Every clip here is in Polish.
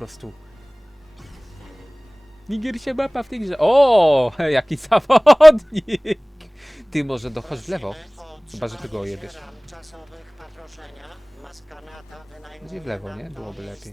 prostu. Niger się mapa w tej grze. O, jaki zawodnik! Ty może dochodź w lewo. Chyba, że ty go ojebiesz. Gdzie w lewo, nie? Byłoby lepiej.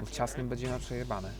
Bo w ciasnym będzie na przejebane.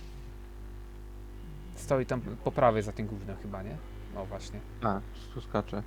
Stoi tam po prawej za tym gównem chyba, nie? O właśnie. A, tu skacze.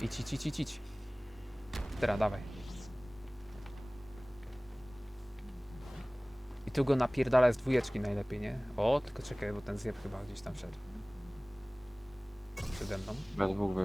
Idź, idź, idź, idź. Teraz, dawaj. I tu go napierdala z dwójeczki najlepiej, nie? O, tylko czekaj, bo ten zjeb chyba gdzieś tam wszedł. Przede mną. Ja dwóch.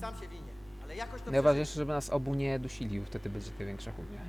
Sam się winie, ale jakoś to Najważniejsze, żeby nas obu nie dusili, wtedy będzie największa chudnia.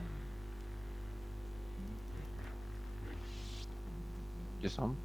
Gdzie są?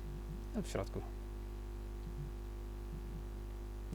No w środku.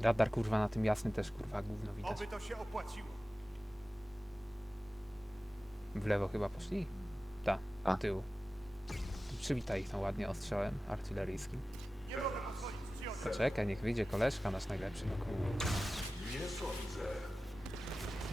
Radar kurwa na tym jasnym też kurwa gówno widać. Oby to się opłaciło. W lewo chyba poszli? Tak, A. tył. Przywitaj ich tam ładnie ostrzałem artyleryjskim. Poczekaj, niech wyjdzie koleżka nasz najlepszy. No kurwa.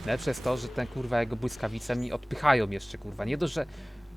Lepsze jest to, że ten kurwa jego błyskawice mi odpychają jeszcze kurwa. Nie dość, że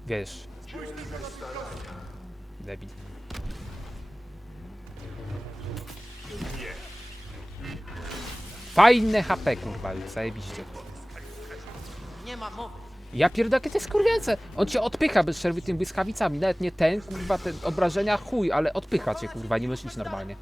wiesz. Debil. Fajne HP kurwa, już zajebiście. nie ma mowy. Ja pierdolę, jakie to jest. On cię odpycha bez przerwy tymi błyskawicami. Nawet nie ten, kurwa, te obrażenia chuj, ale odpycha cię, kurwa, nie myślisz normalnie.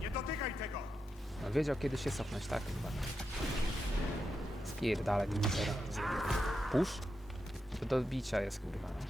Nie dotykaj tego! No, wiedział kiedy się cofnąć, tak? Kurwa. Spierdalaj mi teraz. Push? To do bicia jest, kurwa. No.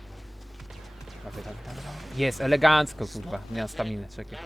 Dawaj, dawaj, dawaj, dawaj. Jest, elegancko, kurwa. Nie mam staminy, czekaj.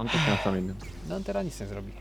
On też miał sam inny. No on teraz nic nie zrobi.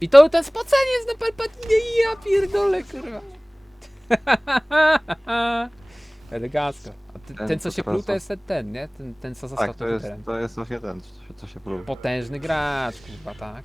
I to ten spocenie jest na Palpatinie ja pierdolę, kurwa. Elegancko. A ty, ten, Ten, co co się teraz pluł, to jest ten, ten, nie? Ten, ten co został Tak, to jest, literem. to jest właśnie ten, co się, co się próbuje. Potężny gracz, kurwa, tak.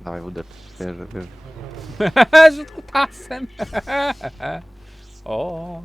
Dawaj wódę, bierze, bierze. Rzut kutasem. o.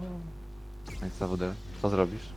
I co wódę? Co zrobisz?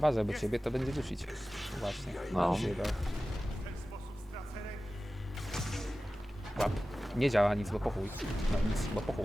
Uważaj, bo ciebie to będzie dusić. Właśnie. No. Łap. Nie działa nic, bo po chuj. No nic, bo po chuj.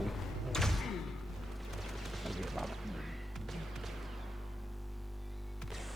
Zjebał.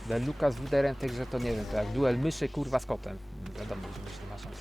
Ten Lukas z Wuderem w tej grze to nie wiem, to jak duel myszy kurwa z kotem. Wiadomo, że mysz nie ma szans.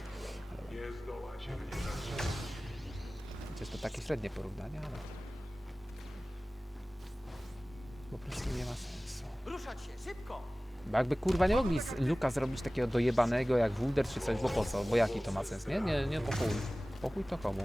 Chociaż to takie średnie porównanie, ale... Po prostu nie ma sensu. Ruszać się, szybko! Jakby kurwa nie mogli z Luka zrobić takiego dojebanego jak Wuder czy coś, bo po co? Bo jaki to ma sens, nie? Nie, nie po chuj. Po chuj to komu?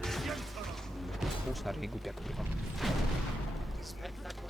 Pusz na ryj, głupia kurwa.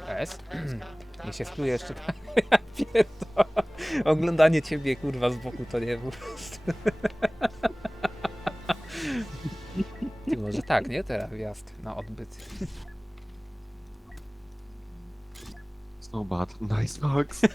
S? Nie się spluje jeszcze. Ja pierdolę. Oglądanie ciebie kurwa z boku to nie po. Ty może tak, nie? Teraz wjazd na odbyt. Snowbat, nice box.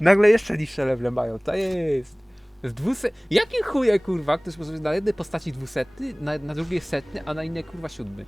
Nagle jeszcze niższe level mają, to jest. Z dwuset... Jakim chuje kurwa, ktoś może być na jednej postaci dwusetny, na, na drugiej setny, a na innej kurwa siódmy.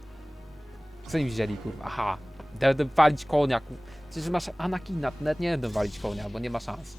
Co im wzięli kurwa? Aha, będę walić konia kurwa. Przecież masz Anakina, nawet nie będą walić konia, bo nie ma szans.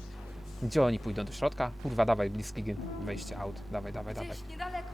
Gdzie oni pójdą? Do środka? Kurwa, dawaj, bliski gen- wejście out. Dawaj, dawaj, dawaj. Gdzieś niedaleko.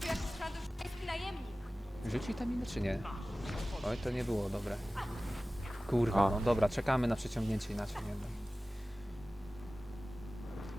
Tu jakiś francuski najemnik. Rzuci tam inny czy nie? Oj, to nie było dobre. Kurwa, A. no dobra, czekamy na przeciągnięcie inaczej nie wiem.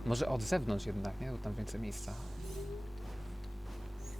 Może od zewnątrz jednak, nie? Bo tam więcej miejsca.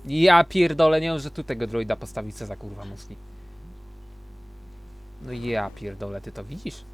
Ja pierdolę, nie wiem, że tu tego droida postawić, co za kurwa muski. No ja pierdolę, ty to widzisz?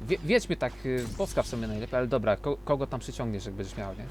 Wie, wiedźmy tak, y, boska w sumie najlepiej, ale dobra, ko, kogo tam przyciągniesz, jak będziesz miał, nie?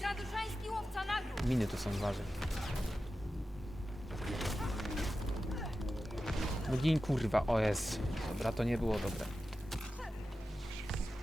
Zaduszański łowca nagród. Miny tu są uważaj. No gin kurwa, o jest. Dobra, to nie było dobre.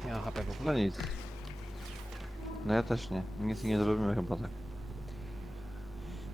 Nie mam HP w ogóle. No nic. No ja też nie. Nic nie zrobimy chyba tak.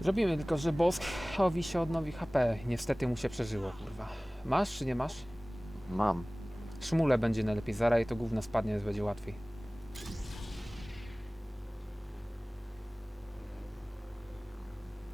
Zrobimy tylko, że bosk owi się odnowi HP. Niestety mu się przeżyło, kurwa. Masz czy nie masz? Mam. Szmule będzie najlepiej, zaraj to gówno spadnie, więc będzie łatwiej.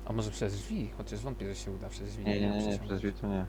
A może przez drzwi? Chociaż wątpię, że się uda przez drzwi. Nie, nie, nie, nie, przeciągnąć. przez drzwi to nie.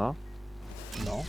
No. No.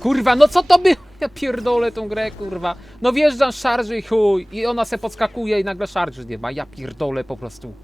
Kurwa, no co to by? Ja pierdolę tą grę, kurwa. No wjeżdżam szarży i chuj. I ona se podskakuje i nagle szarży nie ma. Ja pierdolę po prostu.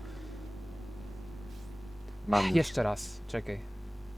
Mam. Jeszcze raz, czekaj.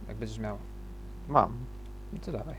Jak będziesz miał. Mam. No to dawaj.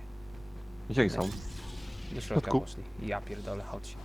Gdzie są? Do środka Środku? poszli. Ja pierdolę, chodź.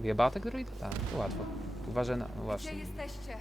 Wyjebała tego droida? Tak, to łatwo. Uważaj na... no Gdzie Właśnie. jesteście?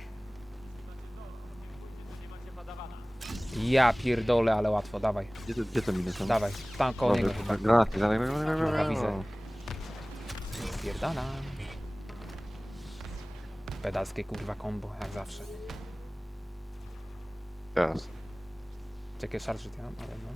Ja pierdolę, ale łatwo, dawaj. Gdzie, to- gdzie to miny są? Dawaj. Tam koło niego chyba. Granaty, granaty, Dobra, widzę. Pierdala. Pedalskie kurwa combo, jak zawsze. Teraz. Czekaj, szarży ja mam, ale no.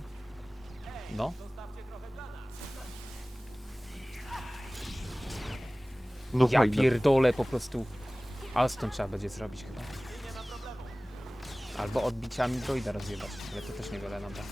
No, No ja fajne. pierdolę po prostu. Alston trzeba będzie zrobić chyba. Albo odbiciami droida rozjebać, ale to też niewiele nam da.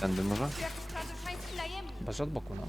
Tędy może? Chyba, że od boku, no.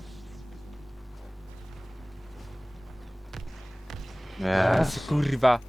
Nie. Jezu, kurwa.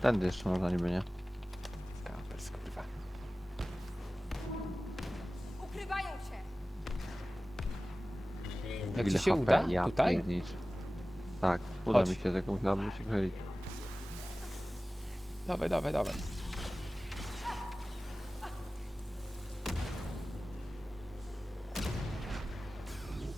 Tędy jeszcze można niby, nie? Kampers, kurwa. Ukrywają się. Jak Ile ci się HP? uda? Ja Tutaj? Tak, uda Chodź. mi się, tylko musiałbym się chylić. Dawaj, dawaj, dawaj.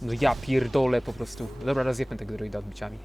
No ja pierdolę po prostu. Dobra, rozjebmy tego droida odbiciami.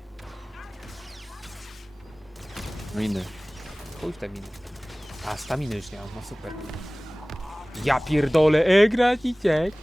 Miny. Chuj w te miny. A, staminy już nie mam, no super. Ja pierdolę, e, graciciek.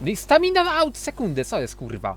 No i stamina na aut sekundę, co jest kurwa?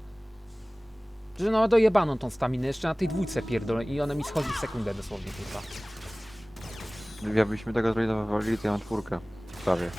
Że no dojebaną tą staminę, jeszcze na tej dwójce pierdolę i ona mi schodzi w sekundę dosłownie kurwa. Jakbyśmy tego wywalili, to ja mam czwórkę. Prawie.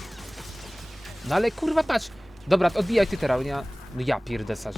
No ale kurwa patrz. Dobra, odbijaj ty teraz, nie? No ja pierdesarz.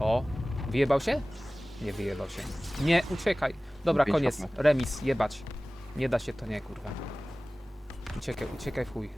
O, wyjebał się? Nie wyjebał się. Nie, uciekaj. Dobra, Pięć koniec. Remis, jebać. Nie da się to, nie kurwa. Uciekaj, uciekaj w chuj.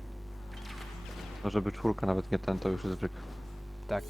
No żeby czwórka nawet nie ten, to już jest bryk. Tak.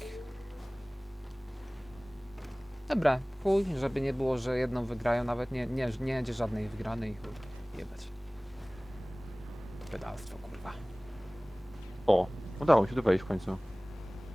Dobra, chuj, żeby nie było, że jedną wygrają, nawet nie, nie, nie będzie żadnej wygranej i chuj. Jebać. Pedalstwo, kurwa. O! Udało się tu wejść w końcu.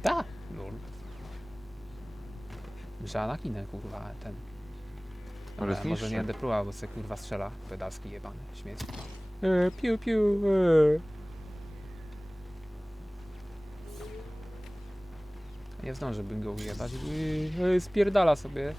Tak. Lul. Że Anakinę, kurwa, ten. Może Dobra, może zniszczy. nie będę próbował, bo se kurwa strzela. Pedalski jebany, śmieć. E, piu, piu, e. Nie zdążę bym go ujebać. Yy, e, spierdala sobie.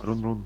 Run, run.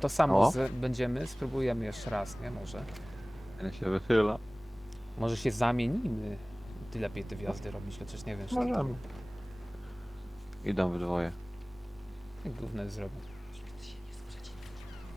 To samo z, będziemy, spróbujemy jeszcze raz, nie? Może. Ja się wychyla. Może się zamienimy. Ty lepiej te wjazdy robić, chociaż nie wiem, czy Możemy. Idą we dwoje. Jak gówno zrobił.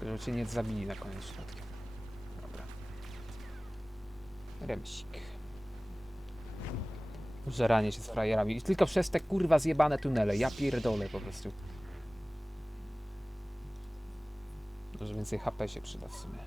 Żeby cię nie zabili na koniec środkiem. Remsik. Żeranie się z frajerami. Tylko przez te kurwa zjebane tunele. Ja pierdolę po prostu. Może więcej HP się przyda w sumie.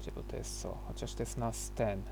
Gdzie bo to jest co? Chociaż to jest na ten.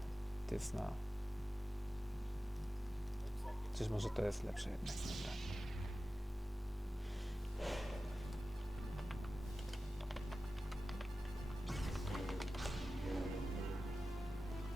To jest na... Chociaż może to jest lepsze jednak.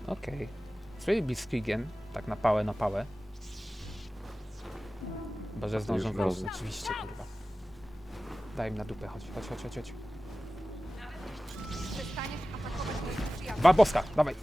Okej. Okay. Zrobię Blitzkriegiem, tak na pałę, na pałę. Chyba, że zdążą oczywiście, kurwa. Daj im na dupę, chodź, chodź, chodź, chodź, chodź. Dwa boska, dawaj.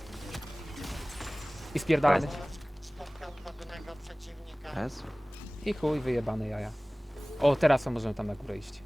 I spierdalamy. S? I chuj, wyjebane jaja. O, teraz możemy tam na górę iść.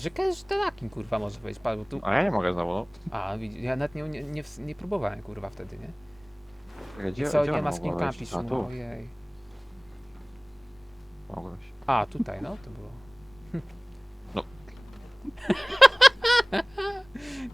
Że że takim kurwa może wejść, Paweł, tu. A ja nie mogę znowu, no. A, widzi- ja nawet nie, nie, nie, nie próbowałem kurwa wtedy, nie? Czekaj, I co, gdzie nie ona ma z kim mogła wejść? kampić, A no, tu, ojej. mogłeś. A, tutaj, no, to było. No.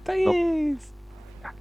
to jest! Jak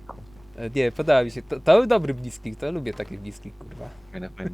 E, Nie, podoba mi się. To, to był dobry bliskik, to lubię takie bliskik, kurwa. Fajne, fajne.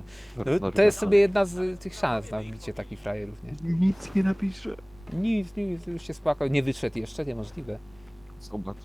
No, to jest sobie jedna z tych szans na wbicie takich frajerów, nie? Nic nie napiszę. Nic, nic, już się spłakał. Nie wyszedł jeszcze, niemożliwe. Zobacz.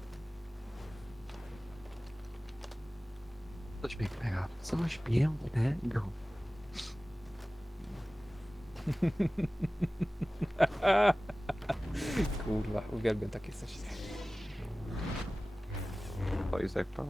Coś pięknego. Coś pięknego. Kurwa, uwielbiam takie coś. To jest jak to.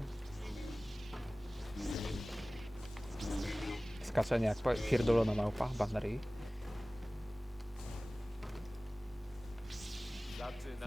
Skaczenie jak pierdolona małpa, bannery.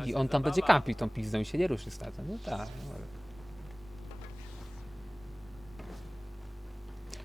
I on tam będzie kampił tą pizdą i się nie ruszy statem. No tak. no ale-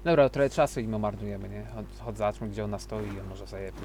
Dobra, trochę czasu im marnujemy, nie? Chod- Chodź zobaczmy gdzie ona stoi i on może zajebie.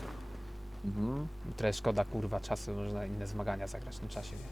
Mhm. Trochę szkoda kurwa czasu, można inne zmagania zagrać w tym czasie, nie?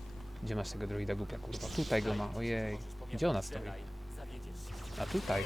Gdzie masz tego druida głupia kurwa? Tutaj go ma, ojej. Gdzie ona stoi? A tutaj.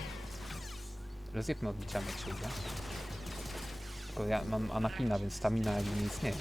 Rozjebmy się uda. Tylko ja mam Anakina, więc stamina jakby nie istnieje.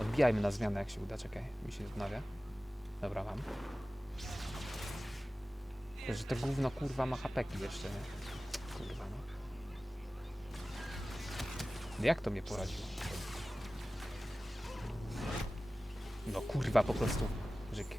Odbijajmy na zmianę jak się uda, czekaj, mi się odnawia. Dobra, mam. Że to gówno kurwa ma hapeki jeszcze, nie? Kurwa no. Jak to mnie poradziło? No kurwa po prostu. Żyk.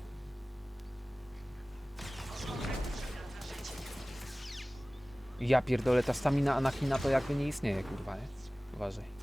Ja pierdolę, ta stamina Anakina to jakby nie istnieje, kurwa, nie? Uważaj.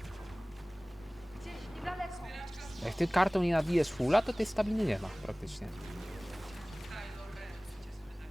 Jak ty kartą nie nabijesz fulla, to tej staminy nie ma praktycznie.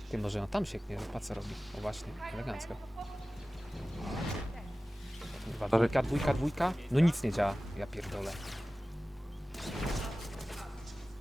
Ty może on tam sieknie, co robi. O właśnie, elegancko. Kurwa, dwójka, dwójka, dwójka. No nic nie działa, ja pierdolę.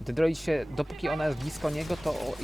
Ten droid się, dopóki ona jest blisko niego, to o,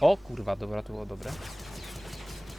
o, o kurwa, dobra, to było dobre.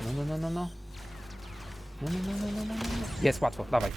No, no, no, no, no. No, no, no, no, no, no, no. Jest, łatwo, dawaj.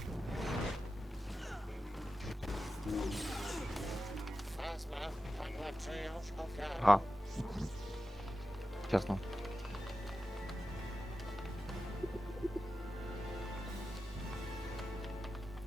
A. Ciasno.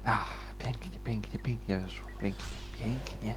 A, pięknie, pięknie, pięknie wyszło. Pięknie, pięknie.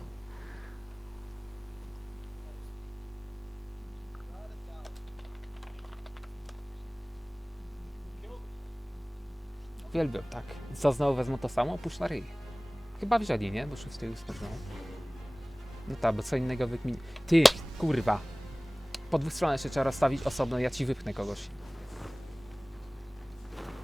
Uwielbiam, tak. Co znowu wezmą to samo? Push na ryj. Chyba wzięli, nie? Bo szósty już znowu. No tak, bo co innego wykmin... Ty, kurwa. Po dwóch stronach jeszcze trzeba rozstawić osobno, ja ci wypchnę kogoś.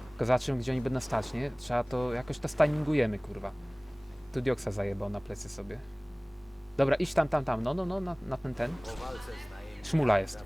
Tylko zobaczymy, gdzie oni będą stać, nie? Trzeba to, jakoś to stimingujemy, kurwa. Tu dioksa zajebał na plecy sobie. Dobra, idź tam, tam, tam. No, no, no, na, na ten, ten. Szmula jest.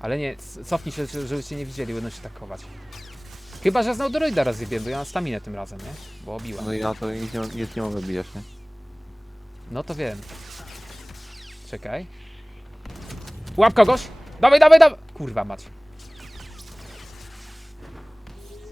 Ale nie, cofnij się, żeby- cię nie widzieli, będą się tak chować. Chyba, że znał droida rozjebię, bo ja mam staminę tym razem, nie? Bo obiła. No ja to nic nie, nie mogę bijać, nie? No to wiem. Czekaj. Łap kogoś! Dawaj, dawaj, dawaj! Kurwa mać.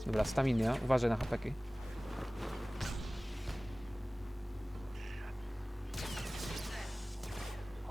Dobra, stamina. Uważaj na hapeki.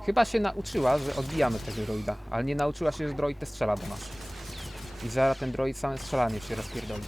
Chyba się nauczyła, że odbijamy tego droida, ale nie nauczyła się, że droid te strzela do nas. I zaraz ten droid same strzelanie się rozpierdoli.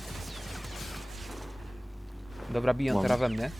Dobra, biją Mam. teraz we mnie.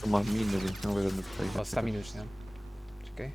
To mam miny, więc nie mogę żadnych tutaj. O, staminy już nie mam. Czekaj.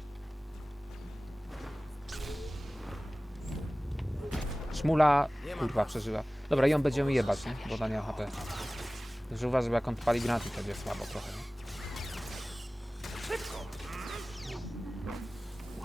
Szmula, kurwa, przeżyła. Dobra, ją będziemy jebać, nie? Bo ona nie ma HP. Że uważaj, jak on pali granaty, to będzie słabo trochę, nie?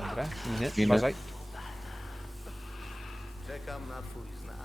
Dobra, miny, Miny. uważaj. Czekam na twój znak.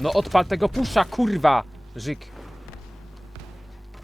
No odpal tego pusza, kurwa! Żyk.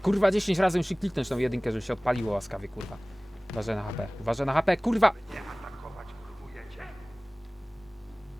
Kurwa, 10 razy musi kliknąć tą jedynkę, żeby się odpaliło łaskawie, kurwa. Uważaj na HP, uważaj na HP, kurwa!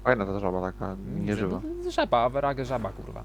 Fajna ta żaba taka, nieżywa. No, Żaba, aweragę żaba, kurwa.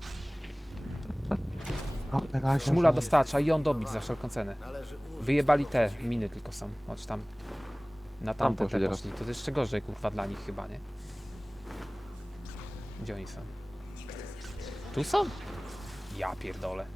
Szmula dostarcza i ją dobić za wszelką cenę. Wyjebali te miny tylko są. Chodź tam. Na Tam tamte poszli te teraz. poszli. To jeszcze gorzej kurwa dla nich chyba, nie? Gdzie oni są? Tu są? Ja pierdolę.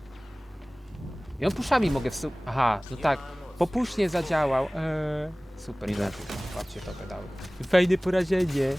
I on puszami mogę wsu... Aha, no tak. Popusz nie zadziałał. Eee, super, ile? Patrzcie to pedały. Fajne porażenie.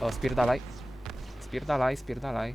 O, spierdalaj. Spierdalaj, spierdalaj.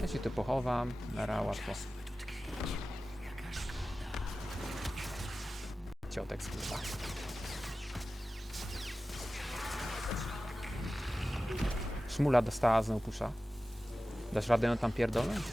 Ja się tu pochowam. Nara, łatwo. Ciotek skurwa. Szmula dostała znowu pusza. Dasz radę ją tam pierdolnąć?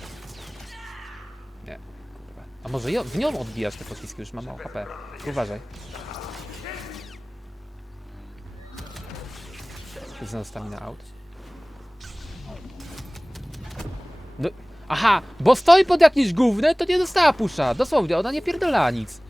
Może w nią odbijasz te pociski, już ma mało HP. Uważaj. Znowu stamina out. No, aha, bo stoi pod jakimś gównem, to nie dostała pusza. Dosłownie, ona nie pierdolała nic.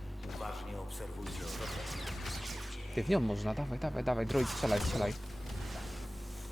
Ty w nią można, dawaj, dawaj, dawaj, droid, strzelaj, strzelaj.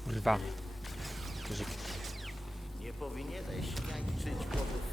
Kurwa. Żyk.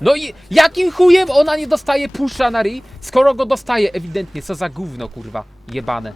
No i jakim chujem ona nie dostaje pusza na ryj, skoro go dostaje ewidentnie, co za gówno, kurwa, jebane.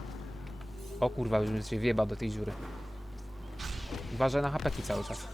O kurwa, już się wjebał do tej dziury. Uważaj na hapeki cały czas.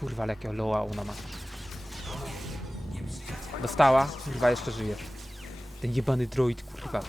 Kurwa, jakiego loa ona ma. Dostała, kurwa, jeszcze żyje. Ten jebany droid, kurwa.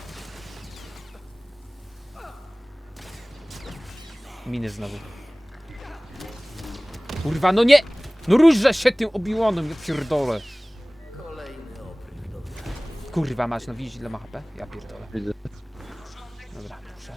Miny znowu. Kurwa, no nie! No różże się tym obiłonem, ja pierdolę. Kurwa mać, no widzisz ile ma HP? Ja pierdolę. Widzę. Dobra, proszę.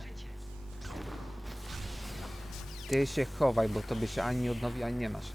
Ty się chowaj, bo tobie się ani nie odnowi, ani nie masz.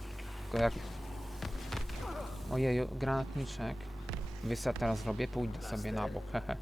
Tylko jak... Ojeju, granatniczek. Wiesz co ja teraz robię? Pójdę sobie na bok, hehe.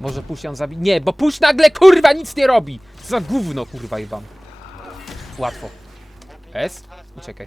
Może puść ją zabi... Nie, bo puść nagle kurwa nic nie robi! Za gówno kurwa jebam. Łatwo. S? Czekaj.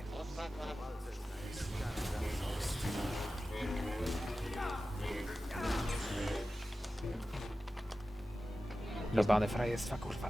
Jebane frajerstwa, kurwa.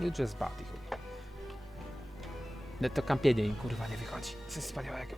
You just body, chuj. No to kampienie im, kurwa, nie wychodzi. Coś wspaniałego.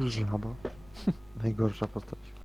Żaba. Najgorsza postać.